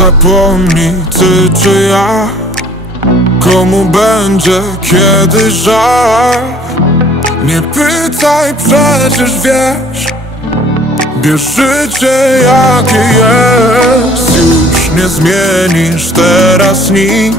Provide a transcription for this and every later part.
Zapomnij ty czy ja? Komu będzie kiedy żal? Nie pytaj, przecież wiesz Bierz życie jakie jest. Już nie zmienisz teraz nic.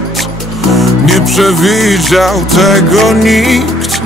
Nie przewidział tego nikt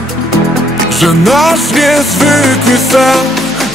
Że nasz niezwykły sen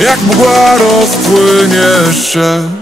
Jak mgła rozpłynie się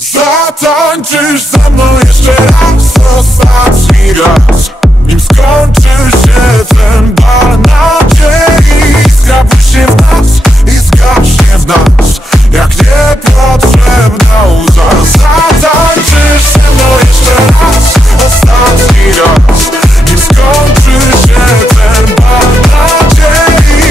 Zatańczysz ze mną jeszcze raz Ostatni raz. Nim skończy się ten bal nadziei Iskra się w nas i zgaśnie w nas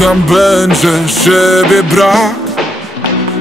Nam będzie siebie brak.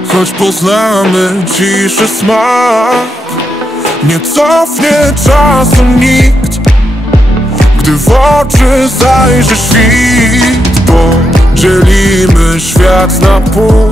Choć poznamy ciszy smak. Nie cofnie czasu nikt Gdy w oczy zajrzy świt. Podzielimy świat na pół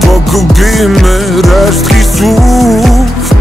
Pogubimy resztki słów.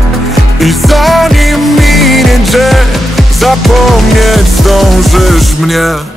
I zanim minie dzień Zapomnieć zdążysz mnie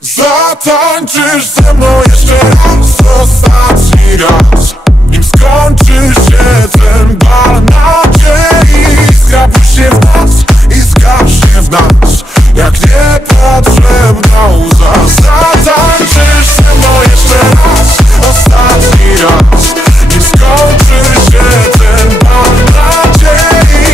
Zatańczysz ze mną jeszcze raz Ostatni raz. Nim skończy się ten bal nadziei Zgapisz się w nas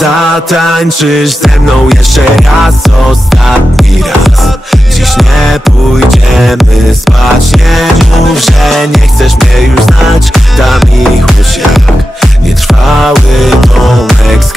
Zatańczysz ze mną jeszcze raz, ostatni raz. Dziś nie pójdziemy spać Nie mów, że nie chcesz mnie już znać. Dam ich jak nietrwały domek z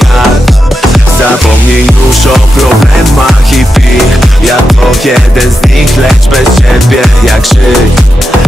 Zapomnij już o problemach i pij Ja to jeden z nich, lecz bez ciebie jak szyj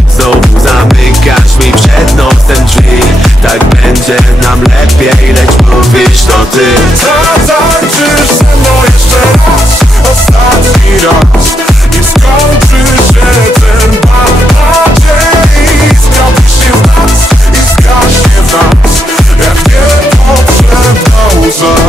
Znowu zamykasz mi przed nosem drzwi Tak będzie nam lepiej, lecz mówisz to ty. Zatańczysz ze mną jeszcze raz Ostatni raz. Nim skończy się ten bal nadziei Zgapisz się w nas i zgaśnie w nas. Jak niepotrzebna łza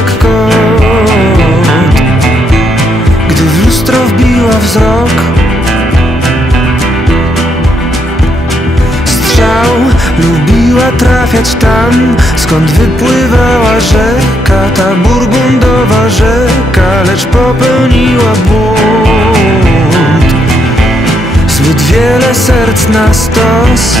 na stos.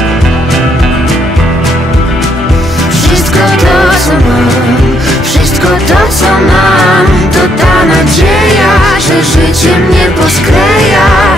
Wszystko to, co mam, wszystko to, co mam To ta nadzieja, że życie mnie poskleja.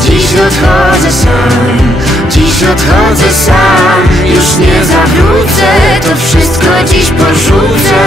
Dziś odchodzę sam, dziś odchodzę sam Już nie zawrócę, to wszystko dziś porzucę.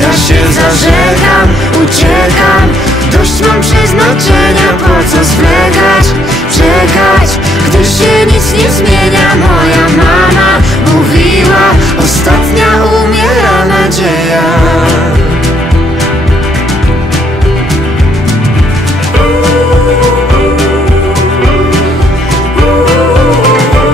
Ja się zażegam, uciekam Dość mam przeznaczenia, po co zwlekać już się nic nie zmienia. Moja mama mówiła Ostatnia umiera nadzieja.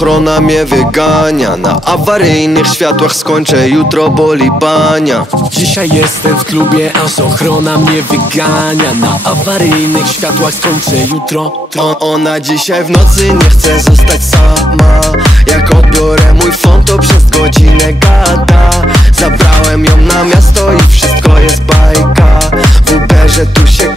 Ochrona mnie wygania. Na awaryjnych światłach skończę, jutro boli bania. Dzisiaj jestem w klubie, aż ochrona mnie wygania. Na awaryjnych światłach skończę jutro o, Ona dzisiaj w nocy nie chce zostać sama. Jak odbiorę mój fon, to przez godzinę gada. Zabrałem ją na miasto i wszystko jest bajka. W Uberze tu się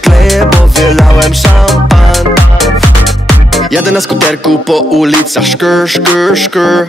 kleję, bo wylałem szampan Jadę na skuterku po ulicach. Szkur, szkur, szkur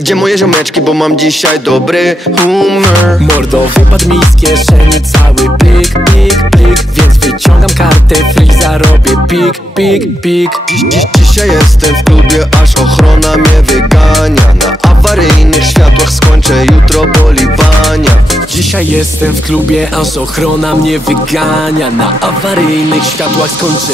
Gdzie moje ziomeczki, bo mam dzisiaj dobry humor? Mordo, wypadł mi z kieszeni cały. Plik, plik, plik. Więc wyciągam kartę free, zarobię pik, pik, pik. Dziś, dziś, dzisiaj jestem w klubie, aż ochrona mnie wygania. Na awaryjnych światłach skończę, jutro boli bania Dzisiaj jestem w klubie, aż ochrona mnie wygania. Na awaryjnych światłach skończę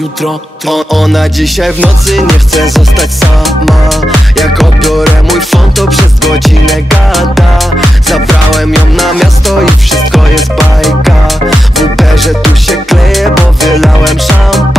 jutro. O, Ona dzisiaj w nocy nie chce zostać sama. Jak odbiorę mój fon, to przez godzinę gada. Zabrałem ją na miasto i wszystko jest bajka. W Uberze tu się kleję, bo wylałem szampan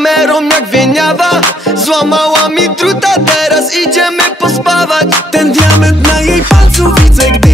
kamerą jak wieniawa. Złamała mi druta, teraz idziemy pospawać. Ten diament na jej palcu widzę, gdy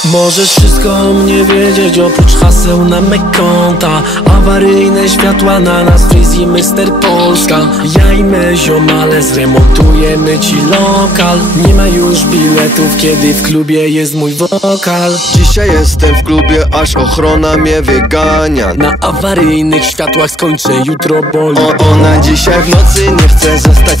Możesz wszystko o mnie wiedzieć oprócz haseł na me konta. Awaryjne światła na nas Freezy Mr. Polska. Ja i me ziomale zremontujemy ci lokal. Nie ma już biletów, kiedy w klubie jest mój wokal. Dzisiaj jestem w klubie, aż ochrona mnie wygania. Na awaryjnych światłach skończę jutro boli. O, Ona dzisiaj w nocy nie chce zostać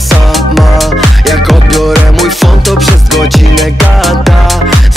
sama. Jak odbiorę mój fon, to przez godzinę gada.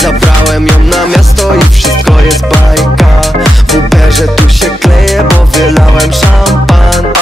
Zabrałem ją na miasto i wszystko jest bajka. W Uberze tu się kleję, bo wylałem szampan.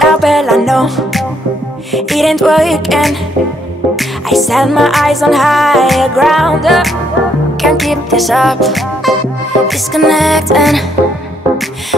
Tell Bella no, it ain't. I set my eyes on higher ground. uh, Can't keep this up. Disconnect and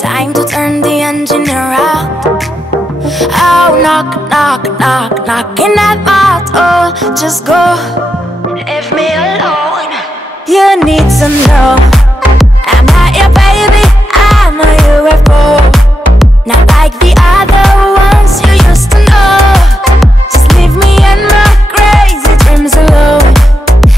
Time to turn the engine around. Oh, knock, knock, knock, knocking at my door. Just go, leave me alone. You need to know I'm not your baby, I'm a UFO. Not like the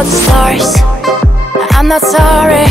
for the stars. I'm not sorry.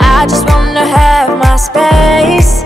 I just wanna have my space.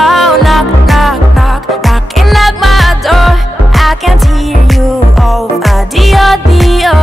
Oh, knock, knock, knock, knocking at my door. I can't hear you over the audio.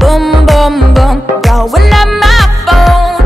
Boom, boom, boom, blowing up my phone.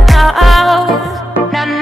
Oh, no.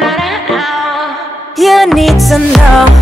You need to know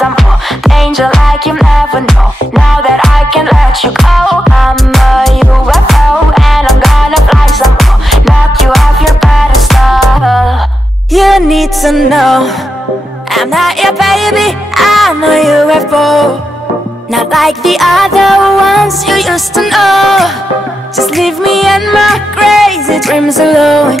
To I'm not your baby, I'm a UFO. Not like the other ones you used to know. Just leave me and my crazy dreams alone.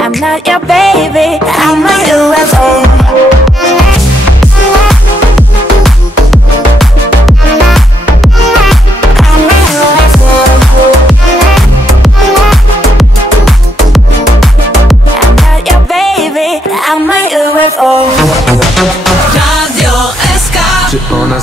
I'm not your baby, I'm a UFO.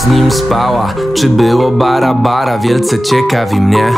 Z nim spała. Czy było bara bara, wielce ciekawi mnie.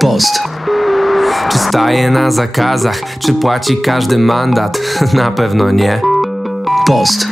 Post. Czy staje na zakazach, czy płaci każdy mandat? Na pewno nie. Post.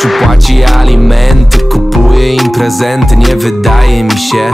Czy płaci alimenty, kupuje im prezenty, nie wydaje mi się.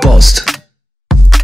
Post.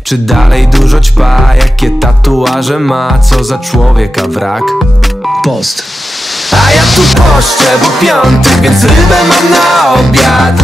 Czy dalej dużo ćpa, jakie tatuaże ma, co za człowieka wrak? Post ja tu poszczę, bo piątek, więc rybę mam na obiad.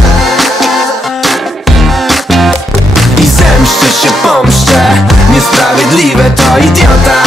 I zemszczę się, pomszczę Niesprawiedliwe to idiota.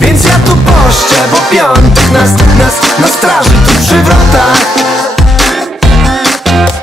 Więc ja tu poszczę, bo piątek nas, nas, na straży tu przy wrotach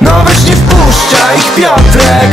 No weź nie wpuszcza ich Piotrek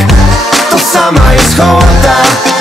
To sama jest hołota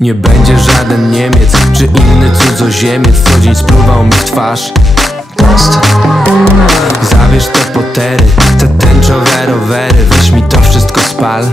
nie będzie żaden Niemiec czy inny cudzoziemiec Co dzień spluwał mi w twarz. Post Zabierz te potery, te tęczowe rowery Weź mi to wszystko spal.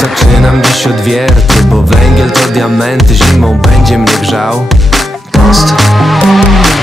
Zaczynam dziś odwierty, bo węgiel to diamenty Zimą będzie mnie grzał. Post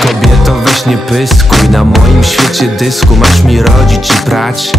Kobieto weź nie pyskuj, na moim świecie dysku Masz mi rodzić i prać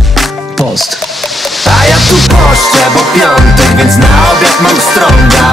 Post. A ja tu poszczę, bo piątek, więc na obiad mam strąga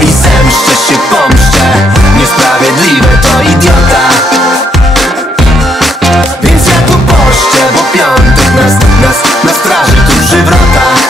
I zemszczę się, pomszczę. Niesprawiedliwe to idiota. Więc ja tu poszczę, bo piątek nas, nas, na straży tu przy wrotach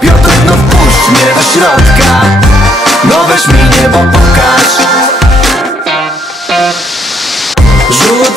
Piotrek, no wpuść mnie do środka. No weź mi niebo pokaż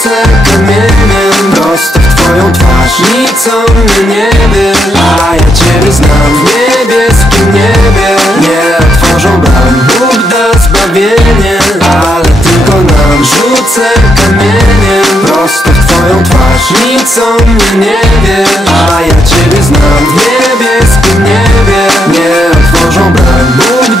Rzucę kamieniem prosto w twoją twarz. Nic o mnie nie wie, a ja ciebie znam. W niebieskim niebie nie otworzą bram. Bóg da zbawienie, ale tylko nam. Rzucę kamieniem prosto w twoją twarz. Nic o mnie nie wie, a ja ciebie znam. W niebieskim niebie nie otworzą bram. Bóg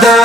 da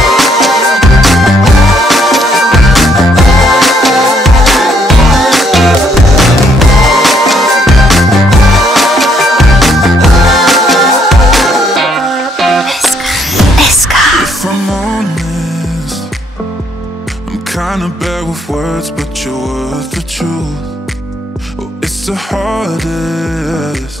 it's the hardest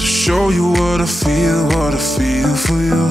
to show you what I feel, what I feel for you.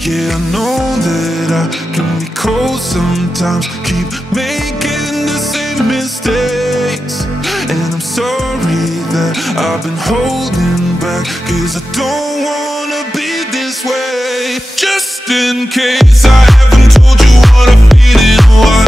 Yeah, I know that I can be cold sometimes, keep making the same mistakes. And I'm sorry that I've been holding back, cause I don't wanna be this way. Just in case I haven't told you what I feel in while.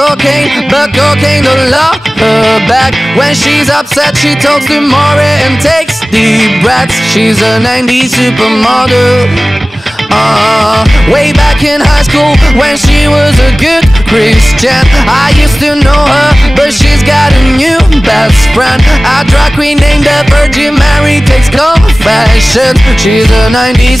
Cocaine, but cocaine don't love her back. When she's upset, she talks to Maury and takes deep breaths. She's a 90s supermodel. Uh, way back in high school when she was a good Christian I used to know her, but she's got a new best friend A drag queen named the Virgin Mary takes confessions She's a 90s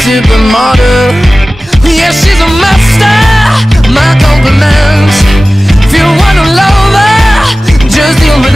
supermodel Yeah, she's a master, my compliments If you wanna just deal with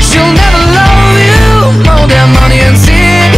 She'll never love you more than money and cigarettes.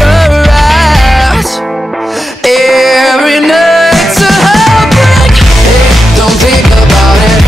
Every night's a heartbreak. Don't think about it.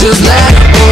Just let it go.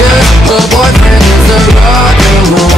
Cause her boyfriend is a rock and roll.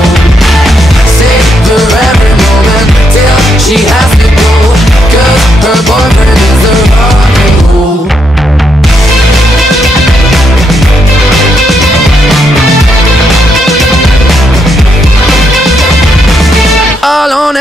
Every moment Till she has to go. Cause her boyfriend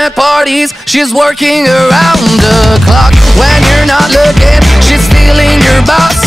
at parties, she's working around the clock. When you're not looking, she's stealing your boss.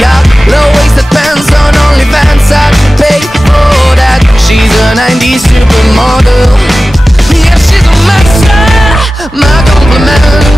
Yeah, low-waisted pants on OnlyFans, I'd pay for that. She's a 90s supermodel. Yeah, she's a master. My compliments.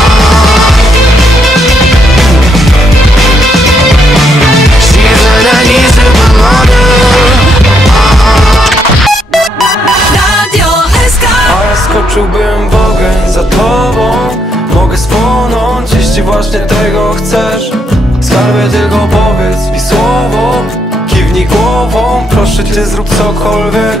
Proszę cię zrób cokolwiek.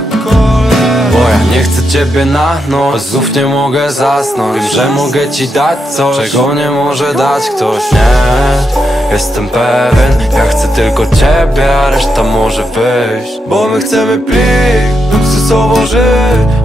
Bo ja nie chcę ciebie na noc. Znów nie mogę zasnąć Wiem, że mogę ci dać coś Czego nie może dać ktoś. Nie, jestem pewien Ja chcę tylko ciebie, a reszta może wyjść. Bo my chcemy plik Luksusowo żyć.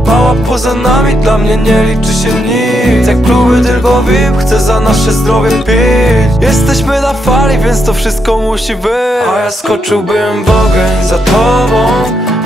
Mała poza nami Dla mnie nie liczy się nic Jak próby tylko VIP Chcę za nasze zdrowie pić. Jesteśmy na fali, więc to wszystko musi być. A ja skoczyłbym w ogień za tobą.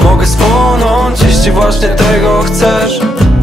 Mogę spłonąć, jeśli właśnie tego chcesz.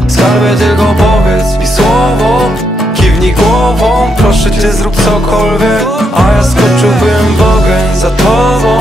Skarbie tylko powiedz mi słowo. Kiwnij głową, proszę cię zrób cokolwiek. A ja skoczyłbym w ogień za tobą.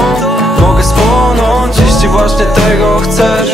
Mogę spłonąć, jeśli właśnie tego chcesz.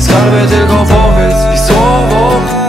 Skarbie tylko powiedz mi słowo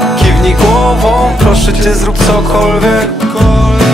Kiwnij głową, proszę cię zrób cokolwiek.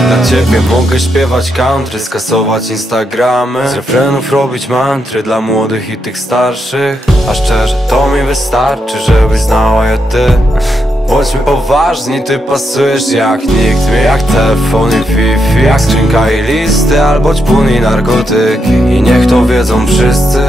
Dla ciebie mogę śpiewać country, skasować instagramy. Z refrenów robić mantry dla młodych i tych starszych. A szczerze to mi wystarczy, żebyś znała je ty. Bądźmy poważni, ty pasujesz jak nikt. Mi Jak telefon i wifi, jak skrzynka i listy Albo ćpun i narkotyki. I niech to wiedzą wszyscy,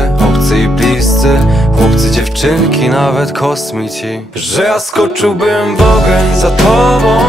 i bliscy Chłopcy, dziewczynki, nawet kosmici. Że ja skoczyłbym w ogień za tobą.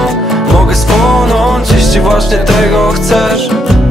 Mogę spłonąć, jeśli właśnie tego chcesz.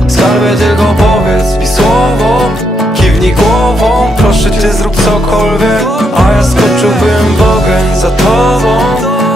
Skarbie tylko powiedz mi słowo Kiwnij głową, proszę cię zrób cokolwiek. A ja skoczyłbym w ogień za tobą.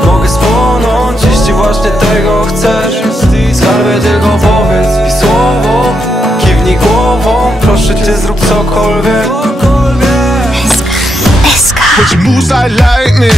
Mogę spłonąć, jeśli właśnie tego chcesz. Skarbie tylko powiedz mi słowo Kiwnij głową, proszę cię zrób cokolwiek But she moves like lightning,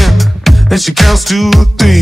and she counts to three.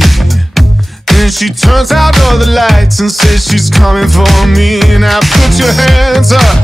Then she turns out all the lights and says she's coming for me. Now put your hands up,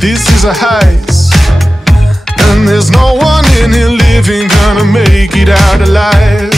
this is a heist. And there's no one in here living gonna make it out alive.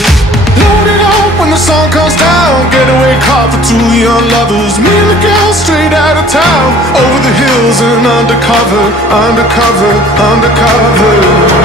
Load it up when the sun comes down. Getaway car for two young lovers. Me and the girl straight out of town. Over the hills and undercover, undercover, undercover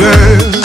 fingers,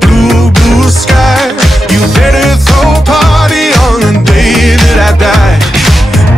blue, blue sky. You better throw a party on the day that I die.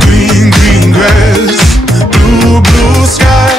Green, green grass, blue, blue sky.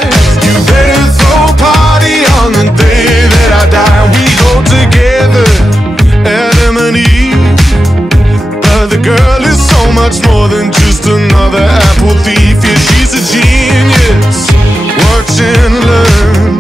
You better throw a party on the day that I die. We go together, Adam and Eve. But the girl is so much more than just another apple thief. Yeah, she's a genius. Watch and learn.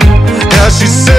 She said.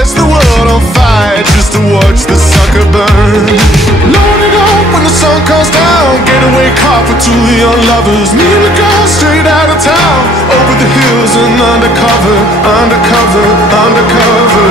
Car for two young lovers. Me and the girl straight out of town. Over the hills and undercover, undercover, undercover.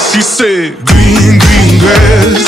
She said, Green, green grass,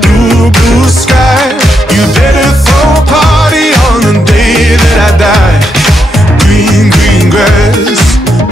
blue, blue sky. You better throw a party on the day that I die. Green, green grass,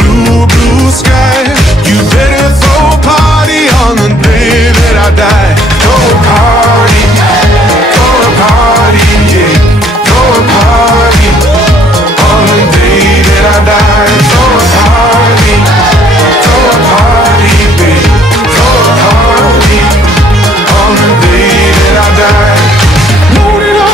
blue, blue sky. You better throw a party on the day that I die. Throw a party,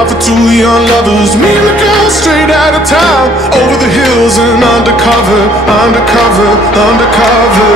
car for two young lovers. Me and the girl straight out of town. Over the hills and undercover, undercover, undercover.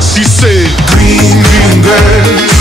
She said, Green, green grass,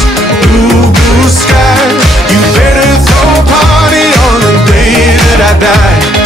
blue, blue sky. You better throw a party on the day that I die.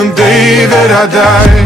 The day that I die.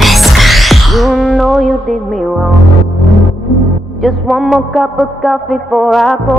You know you did me wrong. Just one more cup of coffee before I go.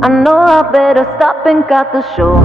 I know I better stop and cut the show.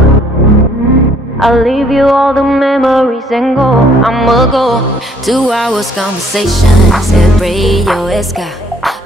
I'll leave you all the memories and go. I'ma go. Two hours conversation said radio Esca.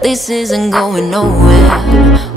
This isn't going nowhere.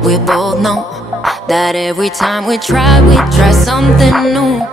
We both know that every time we try, we try something new.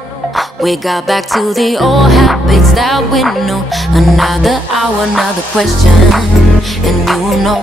We got back to the old habits that we knew. Another hour, another question. And you know,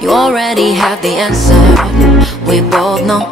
you already have the answer. We both know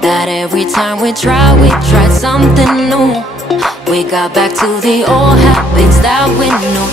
that every time we try, we try something new. We got back to the old habits that we knew.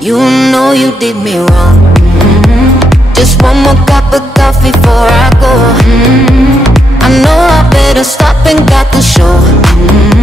You know you did me wrong. Mhm. Just one more cup of coffee before I go. Mhm. I know I better stop and got the show. Mhm.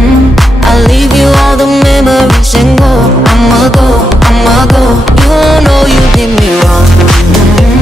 I'll leave you all the memories and go. I'ma go, I'ma go. You know you did me wrong. Mhm.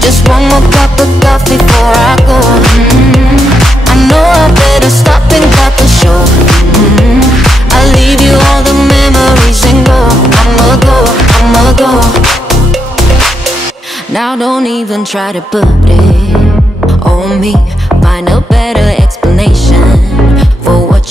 Just one more cup of coffee before I go. Mhm. I know I better stop and got the show. Mhm. I'll leave you all the memories and go. I'ma go, I'ma go. Now don't even try to put it on me. Find a better explanation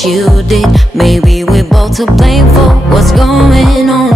you did. Maybe we're both to blame for what's going on.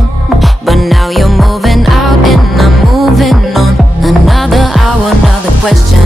But now you're moving out and I'm moving on. Another hour, another question.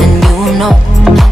And you know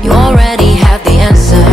you already have the answer.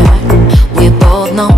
We both know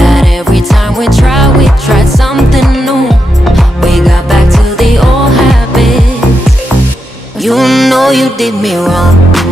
that every time we try, we try something new. We got back to the old habits. You know you did me wrong.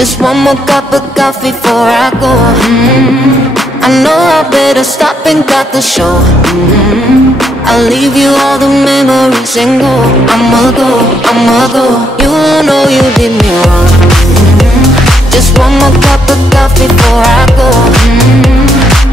Just one more cup of coffee before I go. Mhm. I know I better stop and cut the show. Mhm. I'll leave you all the memories and go. I'ma go, I'ma go. You know you did me wrong. Mhm. Just one more cup of coffee before I go. Mhm.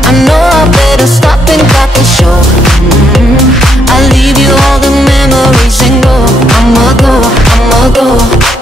I know I better stop and cut the show. Mhm. I'll leave you all the memories and go. I'ma go, I'ma go.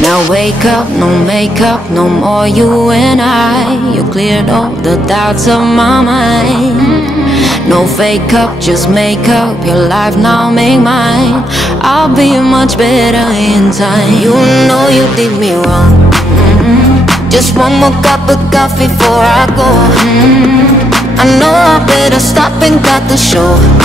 Now wake up, no makeup, no more you and I. You cleared all the doubts of my mind. No fake up, just make up your life now, make mine. I'll be much better in time. You know you did me wrong. Mhm. Just one more cup of coffee before I go. Mhm. I know I better stop and cut the show.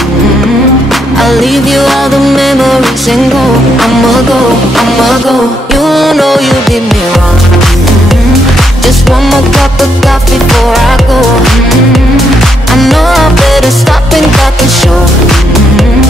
Mhm. I'll leave you all the memories and go. I'ma go, I'ma go. You know you did me wrong. Mhm. Just one more cup of coffee before I go. Mhm. I know I better stop and cut the show. Mhm.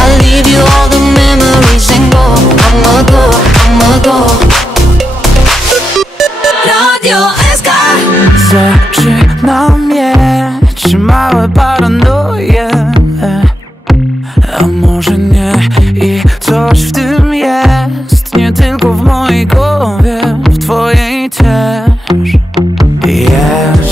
I'll leave you all the memories and go. I'ma go, I'ma go. Radio SK Zaczynam mieć małe paranoje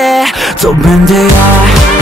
이제 또 문제야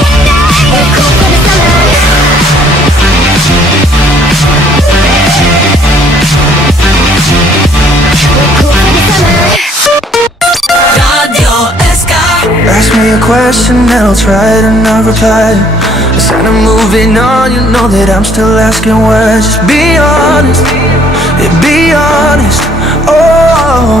asking where, just be honest, yeah, be honest, oh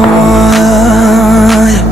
yeah.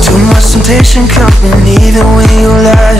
Too much temptation coming even when you lie.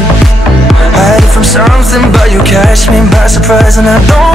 Hiding from something but you catch me by surprise and I don't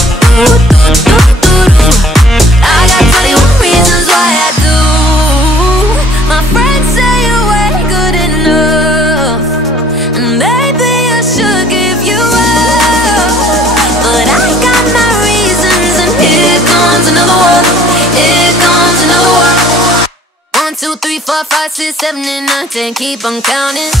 and keep on counting.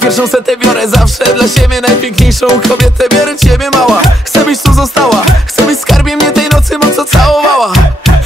Pierwszą setę biorę zawsze dla siebie Najpiękniejszą kobietę biorę ciebie mała. Chcę byś tu została Chcę byś skarbie mnie tej nocy mocno całowała.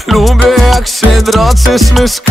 Lubię jak się droczysz myszko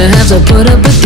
to have to put up with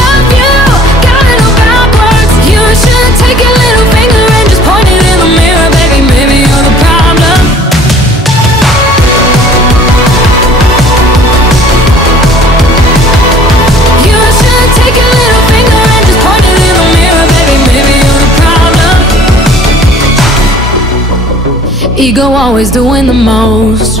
Ego always doing the most.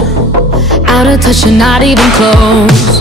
Out of touch and not even close.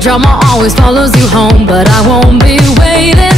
Drama always follows you home, but I won't be waiting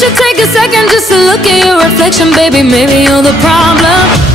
should take a second just to look at your reflection, baby. Maybe you're the problem.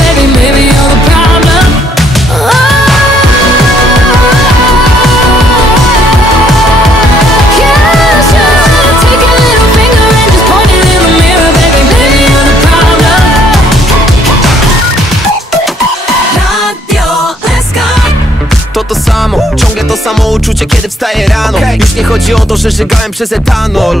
Wstaję rano. Już nie chodzi o to, że żygałem przez etanol.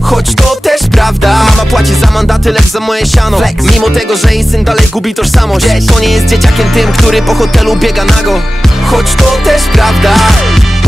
Choć to też prawda Mama płaci za mandaty, lecz za moje siano. Mimo tego, że jej syn dalej gubi tożsamość. To nie jest dzieciakiem tym, który po hotelu biega nago. Choć to też prawda.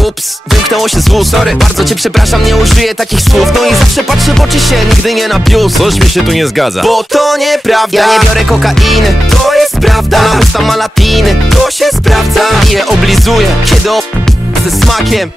Ups, wymknęło się z ust. Sorry, bardzo cię przepraszam, nie użyję takich słów. No i zawsze patrzę w oczy się, nigdy nie na bius Coś mi się tu nie zgadza. Bo to nieprawda. Ja nie biorę kokainy, to jest prawda. Na usta ma latiny, to się sprawdza. I je oblizuję, kiedy. Ze smakiem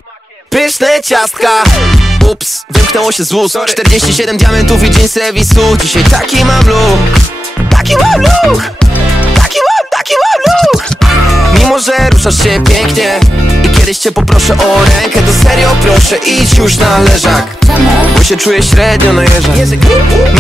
Pyszne ciastka. Ups, wymknęło się z ust. 47 diamentów i jeansy Evisu Dzisiaj taki mam look. Taki mam look. Taki mam, taki mam look Mimo, że ruszasz się pięknie? I kiedyś cię poproszę o rękę. To serio proszę idź już na leżak. Bo się czuję średnio na jeżach.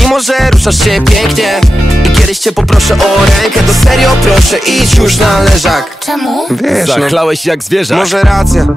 Mimo, że ruszasz się pięknie I kiedyś cię poproszę o rękę. To serio proszę idź już na leżak. Czemu? Wiesz, no, Zachlałeś jak zwierzak. Może racja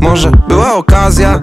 Może była okazja?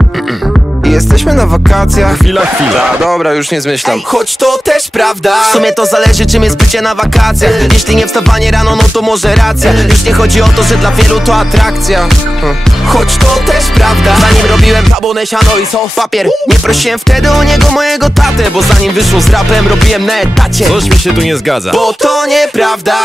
I jesteśmy na wakacjach. Chwila, chwila. A, dobra, już nie zmyślam. Choć to też prawda. W sumie to zależy czym jest bycie na wakacjach. Jeśli nie wstawanie rano, no to może racja. Już nie chodzi o to, że dla wielu to atrakcja. Hm. Choć to też prawda. Zanim robiłem tabonę, siano i sos. Papier. Nie prosiłem wtedy o niego mojego tatę Bo zanim wyszło z rapem, robiłem na etacie. Coś mi się tu nie zgadza. Bo to nieprawda.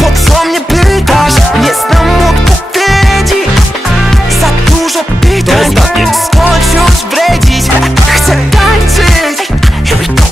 Po co mnie pytasz? Nie znam odpowiedzi Za dużo pytań To ostatnie. Skończ już bredzić. Chcę tańczyć. Here we go.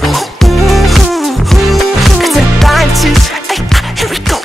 Chcę tańczyć. Here we go.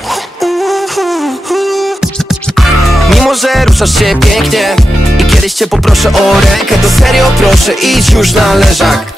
Mimo, że ruszasz się pięknie I kiedyś cię poproszę o rękę To serio proszę idź już na leżak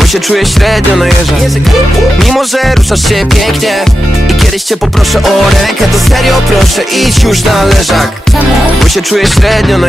Bo się czuję średnio na jeżach. Mimo, że ruszasz się pięknie I kiedyś cię poproszę o rękę To serio proszę idź już na leżak Bo się czuję średnio na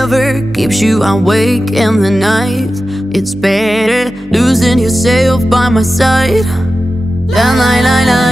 Whatever keeps you awake in the night. It's better losing yourself by my side. La la la la.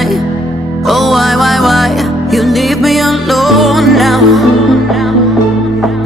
Oh why why why you leave me alone now?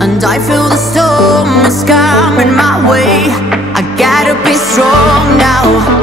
And I feel the storm is coming my way. I gotta be strong now.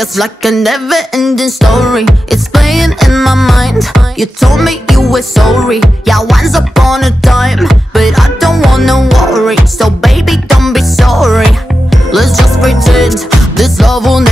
Just like a never ending story, it's playing in my mind. You told me you were sorry, yeah, once upon a time. But I don't wanna worry, so baby, don't be sorry. Let's just pretend this love will never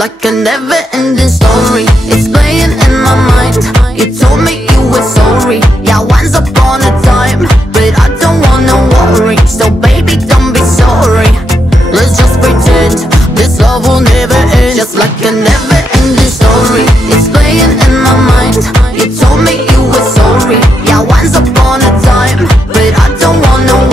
like a never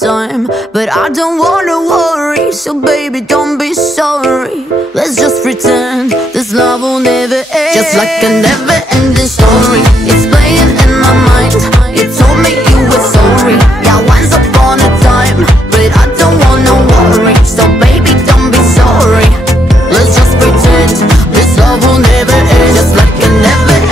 time. But I don't wanna worry So baby, don't be sorry. Let's just pretend this love will never end. Just like a never-ending story.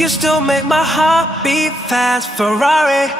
You still make my heart beat fast Ferrari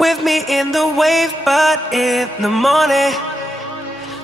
with me in the wave But in the morning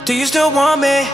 Do you still want me?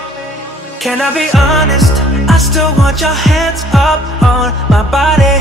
Can I be honest? I still want your hands up on my body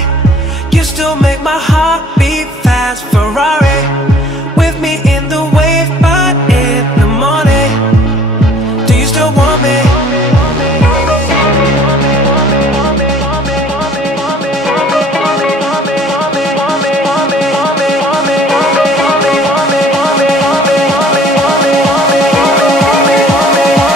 You still make my heart beat fast Ferrari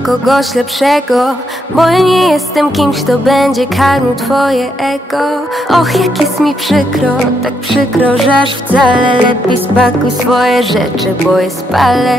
kogoś lepszego. Bo ja nie jestem kimś, kto będzie karmił twoje ego. Och, jak jest mi przykro, tak przykro, żeż wcale. Lepiej spakuj swoje rzeczy, bo je spalę.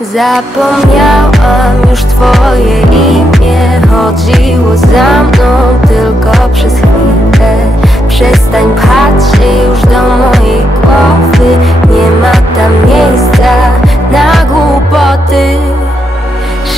Zapomniałam już twoje imię. Chodziło za mną tylko przez chwilę. Przestań pchać się już do mojej głowy. Nie ma tam miejsca na głupoty.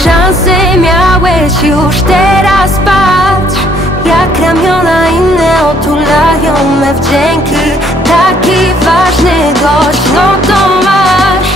Szansy miałeś już teraz patrz Jak ramiona inne otulają me wdzięki Taki ważny gość, no to masz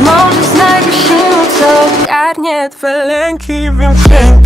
Może znajdziesz się, co ogarnie twe lęki Wiem, że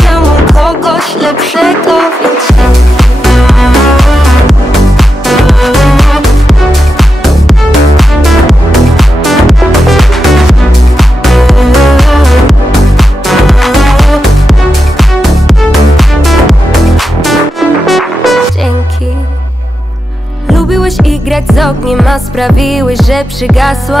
sprawiły, że przygasła.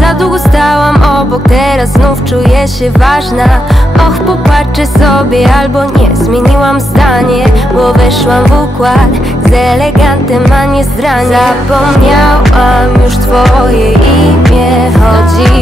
Za długo stałam obok, teraz znów czuję się ważna. Och, popatrzę sobie albo nie Zmieniłam zdanie, bo weszłam w układ Z elegantem, a nie zdranie. Zapomniałam już twoje imię, chodzi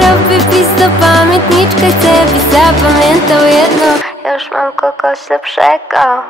robię pis do pamiętniczka Chcę byś zapamiętał jedno. Już mam kogoś lepszego.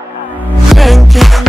Dzięki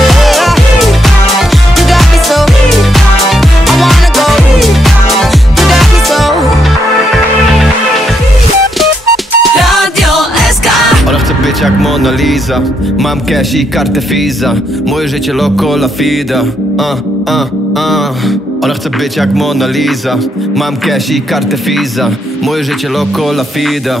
Mona Lisa. Mam cash i kartę Fiza. Moje życie loko la fida. Uh, uh, uh. Ona chce być jak Mona Lisa. Mam cash i kartę Fiza. Moje życie loko la fida.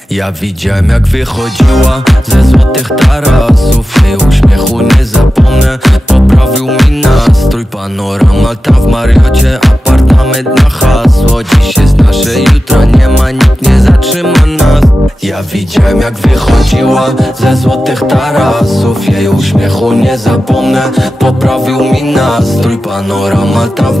Ja widziałem jak wychodziła ze złotych tarasów. Jej uśmiechu nie zapomnę. Poprawił mi nastrój panorama. Tam w Mariocie Apartament na hasło. Dziś jest nasze, jutro nie ma. Nikt nie zatrzyma nas. Ja widziałem jak wychodziła ze złotych tarasów. Jej uśmiechu nie zapomnę. Poprawił mi nastrój panorama. Tam w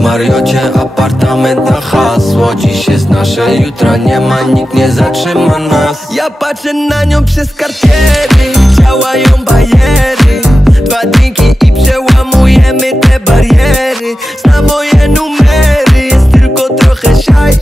Mariocie Apartament na hasło. Dziś jest nasze, jutro nie ma. Nikt nie zatrzyma nas. Ja patrzę na nią przez kartiery Działają bariery Dwa drinki i przełamujemy te bariery. Zna moje numery, jest tylko trochę siaj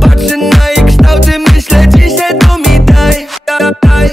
Patrzę na jej kształty, myślę dzisiaj to mi daj, daj, daj.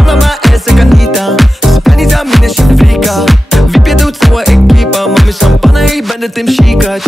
Ona ma esę kanita Pani zamienia się w flika. Wypiedą cała ekipa. Mamy szampana i będę tym sikać.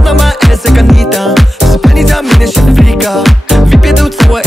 Ona ma esę kanita Pani zamienia się w flika. Wypiedą cała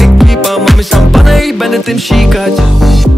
szampanę i będę tym sikać.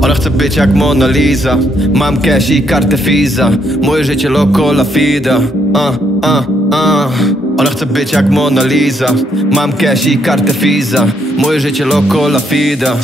Ona chce być jak Mona Lisa. Mam cash i kartę Fiza. Moje życie loco la fida. A, a, a. Ona chce być jak Mona Lisa. Mam cash i kartę Fiza. Moje życie loco la fida.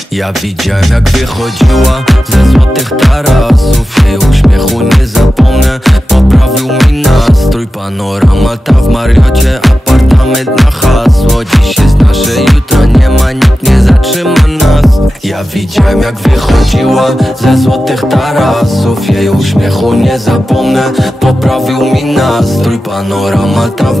Ja widziałem jak wychodziła ze złotych tarasów. Jej uśmiechu nie zapomnę. Poprawił mi nastrój. Panorama ta w Mariocie, a apartament na hasło Dziś jest nasze, jutro nie ma, nikt nie zatrzyma nas Ja widziałem jak wychodziła ze złotych tarasów Jej uśmiechu nie zapomnę, poprawił mi nastrój Panorama tam w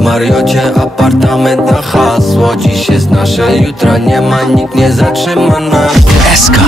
Mariocie, apartament na hasło Dziś jest nasze, jutro nie ma, nikt nie zatrzyma nas Eska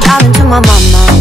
Talking to my mama.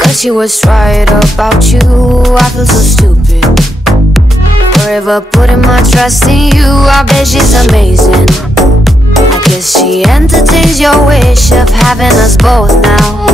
Cause she was right about you. I feel so stupid. Forever putting my trust in you. I bet she's amazing. I guess she entertains your wish of having us both now.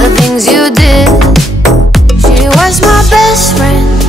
The things you did. She was my best friend.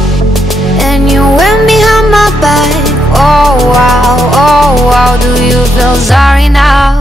And you went behind my back. Oh wow, oh wow. Do you feel sorry now?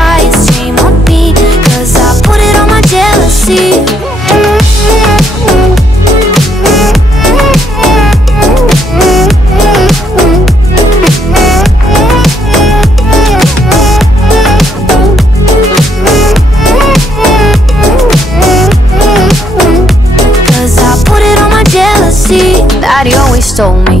Told me.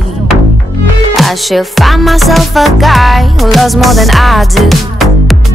I should find myself a guy who loves more than I do.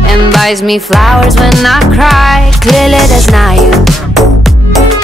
And buys me flowers when I cry. Clearly, that's not you.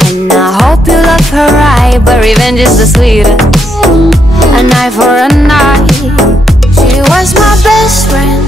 And I hope you love her right, but revenge is the sweetest. A night for a night. She was my best friend.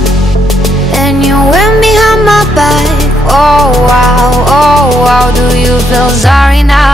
And you went behind my back. Oh wow, oh wow. Do you feel sorry now?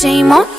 Shame on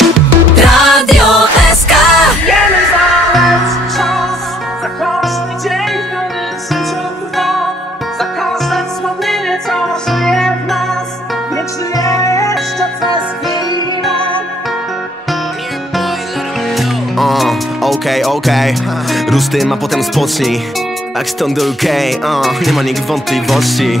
stąd do UK, uh, nie ma nikt wątpliwości.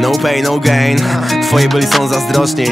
No pain, no gain. Twoi byli są zazdrosni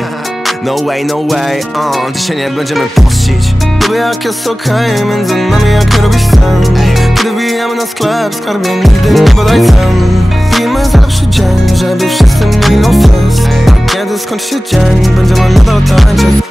No way, no way, uh, dzisiaj nie będziemy pościć. Lubię jak jest okej między nami jak nie robisz sen. Kiedy wbijamy na sklep, skarbie nigdy nie badaj cen. Pijmy za lepszy dzień, żeby wszyscy mieli no fest. A kiedy skończy się dzień, będziemy nadal tańczyć.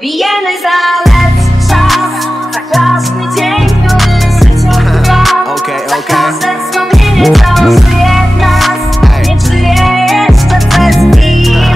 Bijemy za lepszy czas Za krasny dzień, który życie trwa Okej, okej co żyje nas Nie żyje jeszcze przez chwilę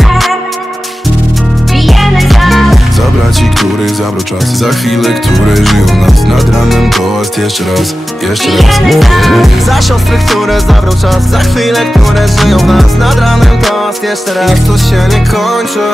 Bijemy za Zabrać ci, który zabrał czas. Za chwilę, które żyją nas. Nad ranem toast jeszcze raz Jeszcze raz. Za siostry, które zabrał czas. Za chwile, które żyją nas. Nad ranem toast jeszcze raz. Niech to się nie kończy.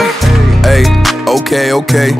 Ej, okej, okej.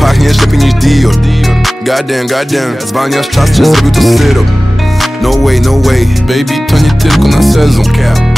Pachniesz lepiej niż Dior. Goddamn, goddamn. Zwalniasz czas, czy zrobił to syrop No way, no way. Baby, to nie tylko na sezon.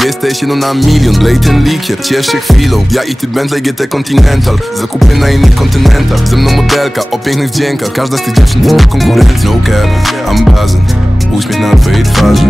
Jesteś jedną na milion. Ten likier, ciesz się chwilą. Ja i ty Bentley GT Continental. Zakupy na innych kontynentach. Ze mną modelka o pięknych wdziękach Każda z tych dziewczyn to konkurencja. No cap, I'm buzzing. Uśmiech na twojej twarzy.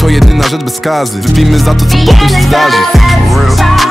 To jedyna rzecz bez skazy. Wypijmy za to, co potem się zdarzy. For real.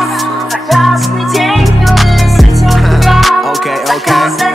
Okej, każde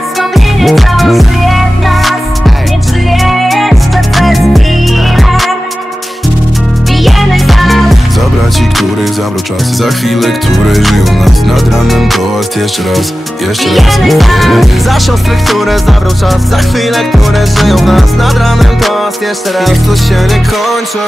za Zabrać ci, który zabrał czas. Za chwilę, które żyją nas Nad ranem toast jeszcze raz Jeszcze raz. Za siostry, które zabrał czas. Za chwile, które żyją nas Nad ranem toast jeszcze raz. Niech to się nie kończy.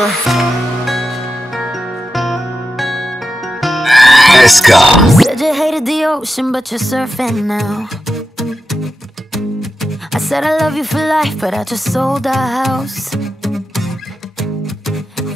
SK Said you hated the ocean, but you're surfing now. I said I love you for life, but I just sold our house.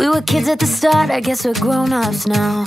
We were kids at the start, I guess we're grown ups now.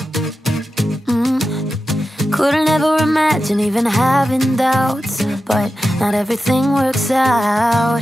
Mm. Couldn't ever imagine even having doubts, but not everything works out.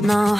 No,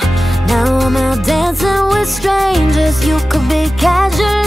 now I'm out dancing with strangers. You could be casually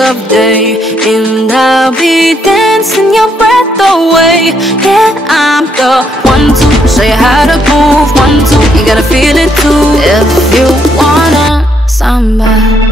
of day, and I'll be dancing your breath away. Yeah, I'm the one to show you how to move. One, two, you gotta feel it too. If you wanna samba.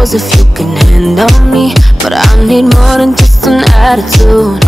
Yours if you can handle me, but I need more than just an attitude.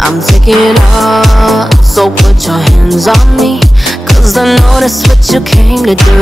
I'm taking all, so put your hands on me, cause I know that's what you came to do.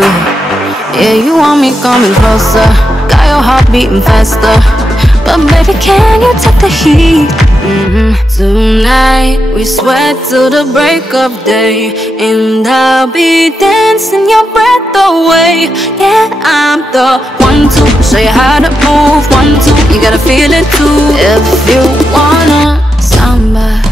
Yeah, you want me coming closer, got your heart beating faster. But baby, can you take the heat? hmm Tonight we sweat till the break of day, and I'll be dancing your breath away. Yeah, I'm the one to show you how to move. One, two, you gotta feel it too. If you wanna samba.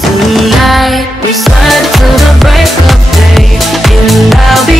Tonight we sweat till the break of day, and I'll be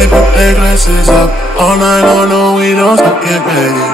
everybody put their glasses up. All night long, no, we don't stop. Get ready.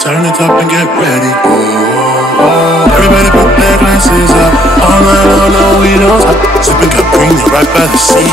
Turn it up and get ready. Oh. Everybody put their glasses up. All night long, no, we don't stop. Sipping Capri right by the sea.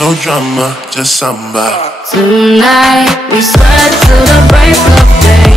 No drama, just samba. Tonight we sweat till the break of day,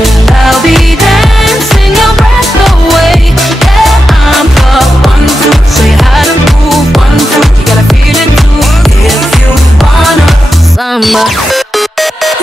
and I'll be dancing your breath samba.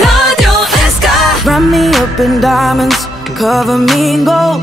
Radio SK. Wrap me up in diamonds, cover me in gold.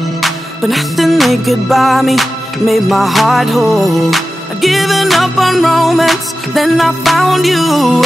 But nothing they could buy me made my heart whole. I'd given up on romance, then I found you.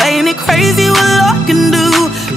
Ain't it crazy what love can do?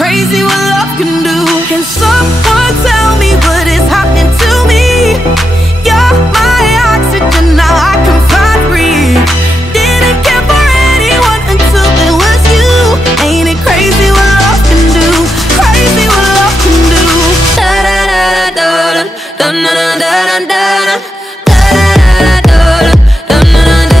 Crazy what love can do. Can someone tell me what is happening to me? You're my oxygen, now I can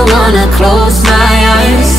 don't wanna close my eyes.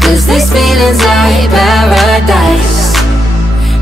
Cause these feelings like paradise.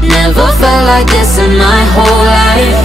Never felt like this in my whole life.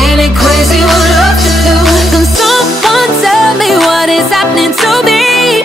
Ain't it crazy what love can do? Can someone tell me what is happening to me?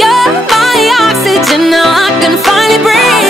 You're my oxygen, now I can finally breathe.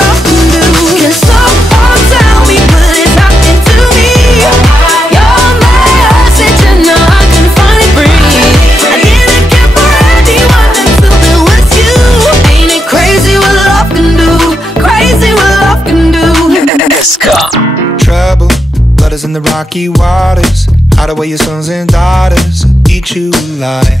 In the rocky waters. Hide away your sons and daughters, eat you alive.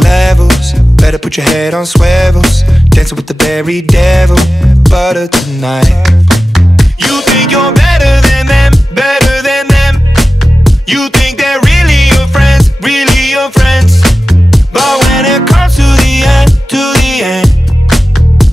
Levels, better put your head on swivels. Dancing with the very devil, butter tonight. You think you're better than them, better than them. You think they're really your friends, really your friends. But when it comes to the end, to the end,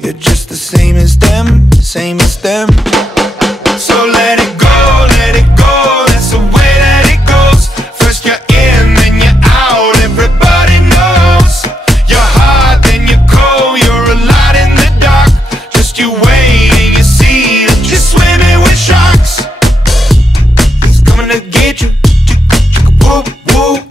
you're just the same as them, same as them.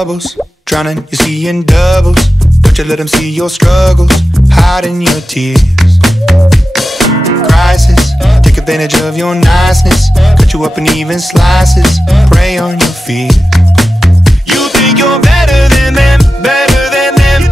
Bubbles, drowning, you're seeing doubles. Don't you let them see your struggles, hiding your tears. Crisis, take advantage of your niceness. Cut you up in even slices, prey on your fears. You think you're better than them, better than them.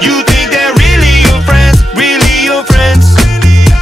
You think they're really your friends, really your friends.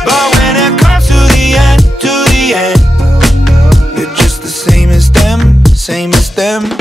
But when it comes to the end, to the end, you're just the same as them, same as them.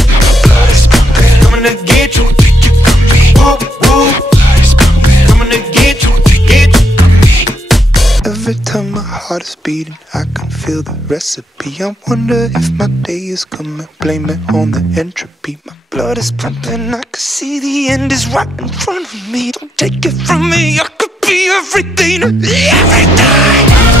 Heart is beating, I can feel the recipe. I wonder if my day is coming. Blame it on the entropy. My blood is pumping. I can see the end is right in front of me. Don't take it from me. I could be everything, everything.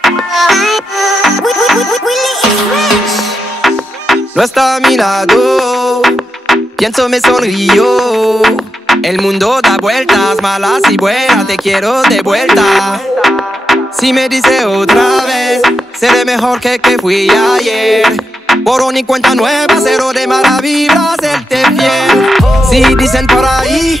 Y cuenta nueva, cero de mala vibra, serte fiel. Si dicen por ahí,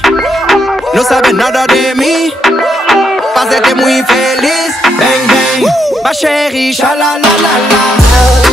no saben nada de mí. Pásate muy feliz, bang bang, ma chérie, shala la la la.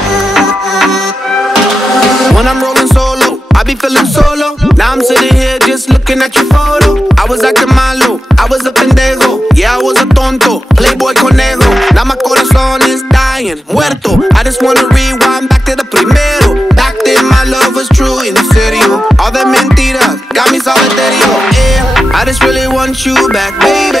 Looking at your photo. I was acting malo, I was a pendejo. Yeah, I was a tonto, playboy conejo. Now my corazón is dying, muerto. I just wanna rewind back to the primero. Back then my love was true, en serio. All the mentiras got me solitario. Yeah, I just really want you back, baby.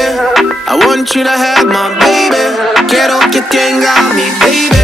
I want you to have my baby. Quiero que tenga mi baby.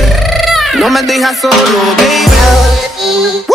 No me dejas solo, baby.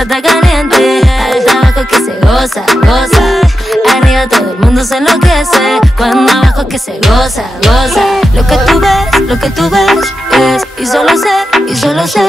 Cosa está caliente. Alta abajo que se goza, goza. arriba todo el mundo se enloquece. Cuando abajo que se goza, goza. Lo que tú ves, lo que tú ves es. Y solo sé, y solo sé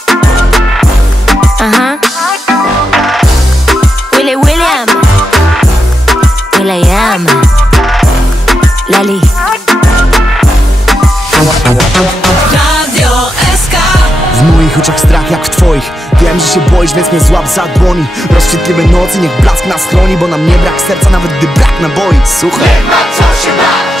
za dłoni Rozświetliwe nocy, niech blask nas chroni Bo nam nie brak serca, nawet gdy brak naboi. Słuchaj. Nie ma co się bać.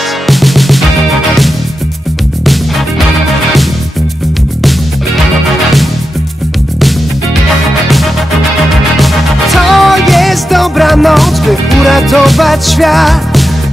To jest dobra noc, by uratować świat.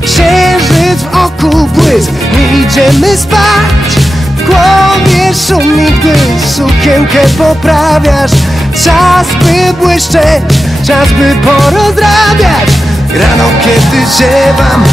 Księżyc w oku błysk, nie idziemy spać. W głowie szumi, gdy sukienkę poprawiasz Czas by błyszczeć, czas by porozrabiać. Rano kiedy ziewam,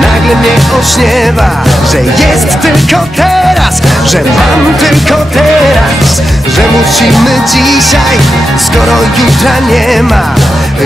nagle mnie ośniewa Że jest tylko teraz, że mam tylko teraz Że musimy dzisiaj, skoro jutra nie ma.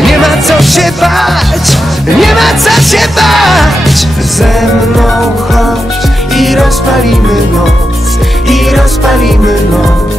Nie ma co się bać, nie ma co się bać. Ze mną chodź i rozpalimy noc I rozpalimy noc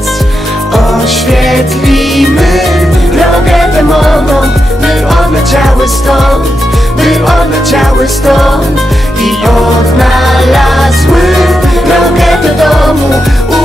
Oświetlimy. Drogę demonom By odleciały stąd, by odleciały stąd I odnalazły drogę do domu.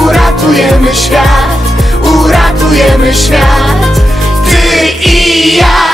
Uratujemy świat, uratujemy świat Ty i ja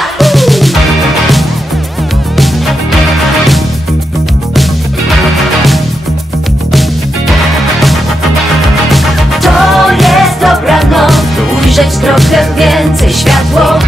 ujrzeć trochę więcej światło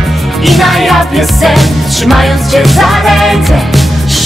I na jawie sen, trzymając cię za ręce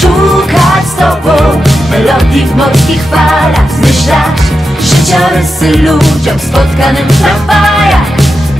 Szukać z tobą melodii w morskich falach Zmyślać życiorysy ludziom spotkanym w tramwajach.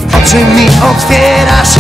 Oczy mi otwierasz,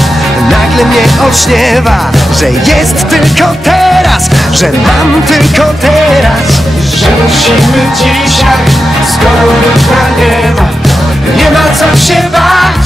nagle mnie olśniewa Że jest tylko teraz, że mam tylko teraz. Że musimy dzisiaj, skoro jutra nie ma Nie ma co się bać,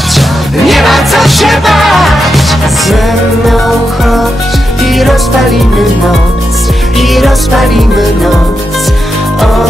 nie ma co się bać. Ze mną chodź i rozpalimy noc I rozpalimy noc.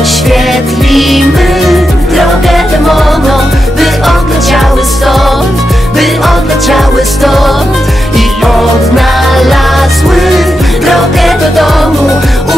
Oświetlimy drogę demonom By odleciały stąd, by odleciały stąd. I odnalazły drogę do domu.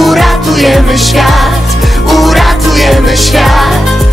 Uratujemy świat, uratujemy świat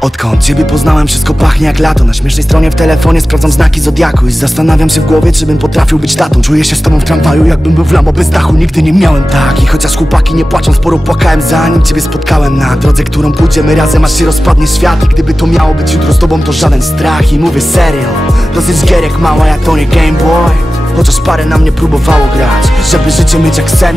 Odkąd ciebie poznałem wszystko pachnie jak lato. Na śmiesznej stronie w telefonie sprawdzam znaki Zodiaku I zastanawiam się w głowie czy bym potrafił być tatą. Czuję się z tobą w tramwaju jakbym był w Lambo. Bez dachu Nigdy nie miałem tak. I chociaż chłopaki nie płaczą Sporo płakałem zanim ciebie spotkałem. Na drodze, którą pójdziemy razem aż się rozpadnie świat. I gdyby to miało być jutro z tobą to żaden strach. I mówię serio, dosyć gierek mała jak to nie Game Boy. Chociaż parę na mnie próbowało grać. Żeby życie mieć jak sen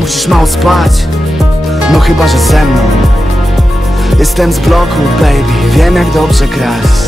musisz mało spać. No chyba, że ze mną Jestem z bloku, baby, wiem jak dobrze grasz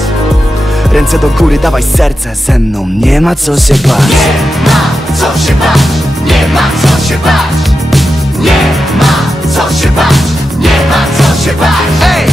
Ręce do góry, dawaj serce ze mną Nie ma co się bać Nie ma co się bać, nie ma co się bać Nie ma co się bać, nie ma co się bać Ej!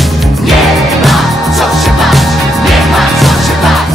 Nie ma co się bać, nie ma co się bać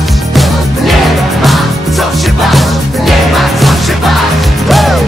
Nie ma co się bać, nie ma co się bać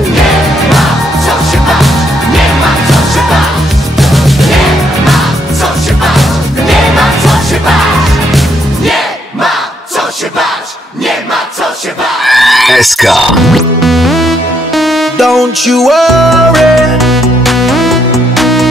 Nie ma co się bać, nie ma co się bać bać! Nie ma co się bać! Nie ma co się bać! SK Don't you worry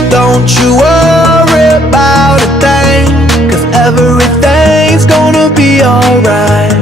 Don't you worry about a thing Cause everything's gonna be alright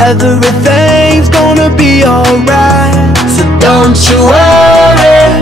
Everything's gonna be alright So don't you worry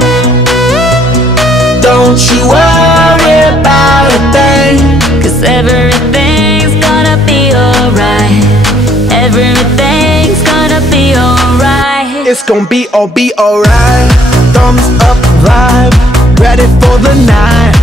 Don't you worry about a thing everything's gonna be alright. Everything's gonna be alright. It's gonna be all be alright. Thumbs up vibe, ready for the night.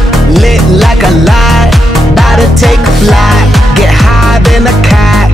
Lit like a light, about to take a flight. Get high than a cat,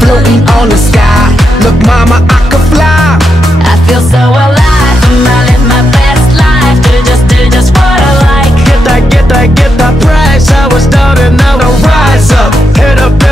floating on the sky. Look, mama, I could fly. I feel so alive.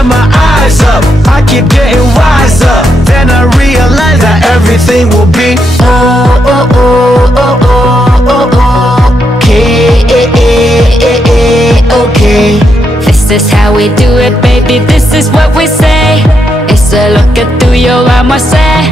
Head my eyes up. I keep getting wiser. Then I realize that everything will be oh oh oh oh oh oh oh. Okay, eh, eh, eh, okay. This is how we do it, baby. This is what we say. It's a look at through your arm, I say.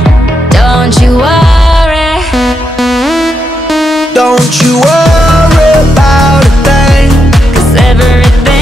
Don't you worry. Don't you worry about a thing. Cause everything's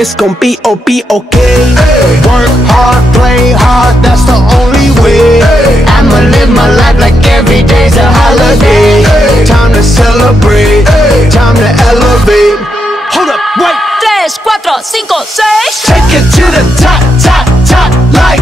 It's gonna be oh be okay. Work hard, play hard, that's the only way. I'ma live my life like every day's a holiday. Time to celebrate, time to elevate. Hold up, wait. 3, 4, 5, 6. Take it to the top, top, top, like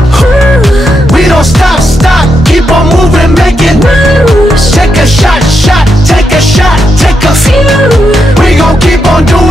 We don't stop, stop, keep on moving, making moves Take a shot, shot, take a shot, take a few We gon' keep on doing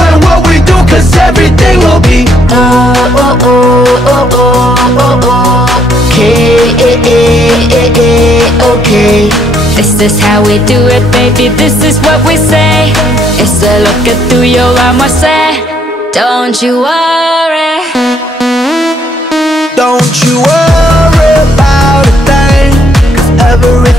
everything will be Oh, oh, oh, oh, oh, oh, oh Okay, eh, eh, eh, eh, okay This is how we do it, baby. This is what we say. It's a look at through your arm, I say. Don't you worry. Don't you worry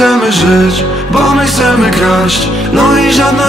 chcemy żyć, bo my chcemy kraść. No i żadna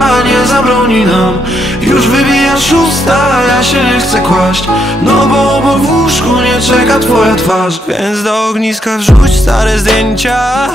a nie zabroni nam. Już wybija szósta, ja się nie chcę kłaść. No bo obok w łóżku nie czeka twoja twarz. Więc do ogniska wrzuć stare zdjęcia.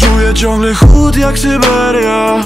Czuję ciągle chłód jak Syberia.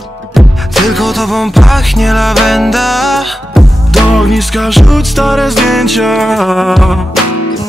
Tylko tobą pachnie lawenda. Do ogniska wrzuć stare zdjęcia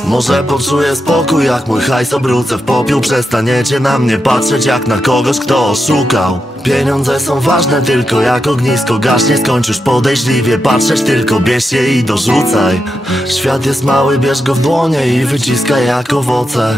Może poczuję spokój, jak mój hajs obrócę w popiół. Przestaniecie na mnie patrzeć jak na kogoś, kto oszukał. Pieniądze są ważne, tylko jak ognisko gaśnie. Skończysz podejrzliwie patrzeć, tylko bierz je i dorzucaj. Świat jest mały, bierz go w dłonie i wyciskaj jak owoce.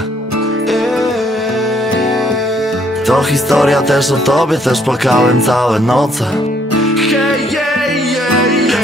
To historia też o tobie, też płakałem całe noce.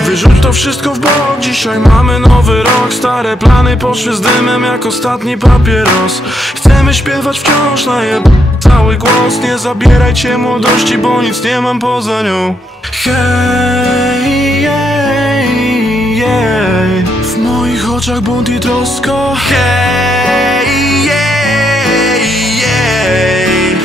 Wyrzuć to wszystko w bok, dzisiaj mamy nowy rok Stare plany poszły z dymem jak ostatni papieros. Chcemy śpiewać wciąż na jeb... cały głos. Nie zabierajcie młodości, bo nic nie mam poza nią. Hej, jej, jej. W moich oczach bunt i troska Hej, jej, jej.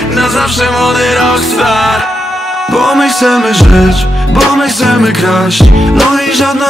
Na zawsze młody rockstar Bo my chcemy żyć, bo my chcemy kraść. No i żadna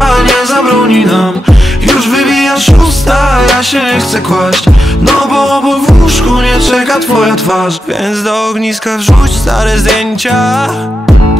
a nie zabroni nam. Już wybija szósta, a ja się nie chcę kłaść. No bo obok w łóżku nie czeka twoja twarz. Więc do ogniska wrzuć stare zdjęcia.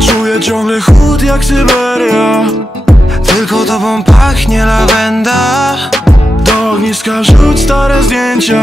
Czuję ciągle chłód jak Syberia. Tylko tobą pachnie lawenda. Do ogniska wrzuć stare zdjęcia.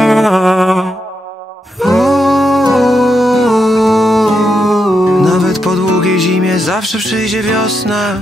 Nawet po długiej zimie zawsze przyjdzie wiosna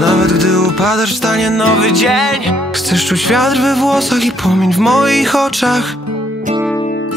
Nawet gdy upadasz wstanie nowy dzień. Chcesz czuć wiatr we włosach i płomień w moich oczach.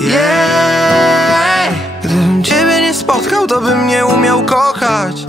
Yeah. Gdybym ciebie nie spotkał, to bym nie umiał kochać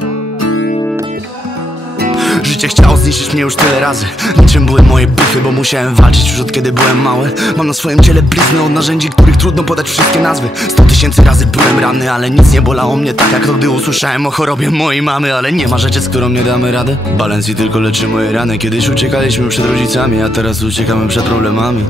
Życie chciało zniszczyć mnie już tyle razy. Niczym były moje buchy, bo musiałem walczyć już od kiedy byłem mały. Mam na swoim ciele blizny od narzędzi, których trudno podać wszystkie nazwy. Sto tysięcy razy byłem ranny, ale nic nie bolało mnie. Tak jak to gdy usłyszałem o chorobie mojej mamy Ale nie ma rzeczy, z którą nie damy rady. Balenci tylko leczy moje rany. Kiedyś uciekaliśmy przed rodzicami, a teraz uciekamy przed problemami.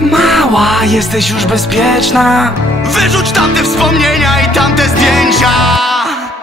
Mała, jesteś już bezpieczna. Wyrzuć tamte wspomnienia i tamte zdjęcia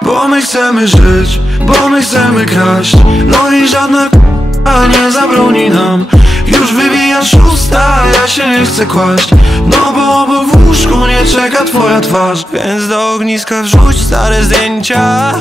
Bo my chcemy żyć, bo my chcemy kraść. No i żadna k***a nie zabroni nam. Już wybija szósta, ja się nie chcę kłaść. No bo obok w łóżku nie czeka twoja twarz. Więc do ogniska wrzuć stare zdjęcia.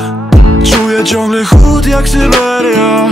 Czuję ciągle chłód jak Syberia.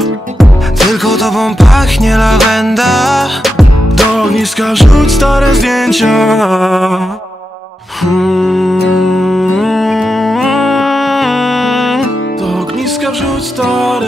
Tylko tobą pachnie lawenda. Do ogniska wrzuć stare zdjęcia. Hmm. start